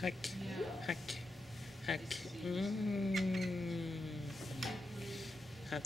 Hack, hack, hack. Mm. Hack.